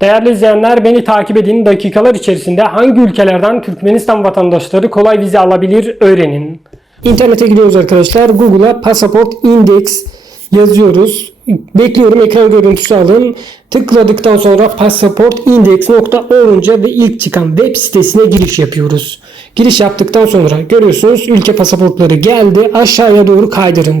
Değerli izleyenler beni takip edin. Dakikalar içerisinde hangi ülkelerden Türkmenistan vatandaşları kolay vize alabilir öğrenin. İnternete gidiyoruz arkadaşlar. Google'a pasaport index yazıyoruz. Bekliyorum ekran görüntüsü alın. Tıkladıktan sonra pasaportindex.org ve ilk çıkan web sitesine giriş yapıyoruz. Giriş yaptıktan sonra görüyorsunuz ülke pasaportları geldi. Aşağıya doğru kaydırın.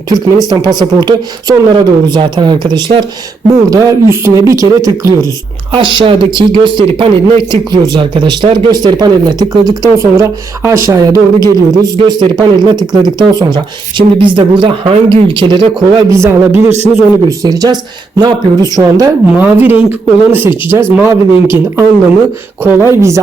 Türkmenistan pasaportu sonlara doğru zaten arkadaşlar. Burada üstüne bir kere tıklıyoruz. Aşağıdaki gösteri paneline tıklıyoruz arkadaşlar. Gösteri paneline tıkladıktan sonra aşağıya doğru geliyoruz. Gösteri paneline tıkladıktan sonra şimdi biz de burada hangi ülkelere kolay vize alabilirsiniz onu göstereceğiz. Ne yapıyoruz şu anda? Mavi renk olanı seçeceğiz. Mavi renkin anlamı kolay vize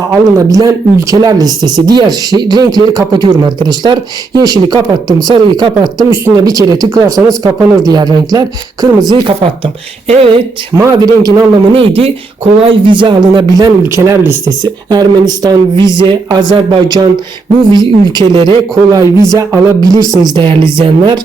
alınabilen ülkeler listesi. Diğer şey, renkleri kapatıyorum arkadaşlar. Yeşili kapattım, sarıyı kapattım. Üstüne bir kere tıklarsanız kapanır diğer renkler. Kırmızıyı kapattım. Evet, mavi renkin anlamı neydi? Kolay vize alınabilen ülkeler listesi. Ermenistan, vize, Azerbaycan bu ülkelere kolay vize alabilirsiniz değerli izleyenler.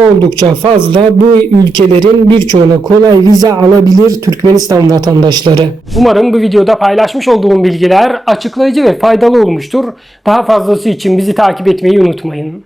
Oldukça fazla bu ülkelerin birçoğuna kolay vize alabilir Türkmenistan vatandaşları. Umarım bu videoda paylaşmış olduğum bilgiler açıklayıcı ve faydalı olmuştur. Daha fazlası için bizi takip etmeyi unutmayın.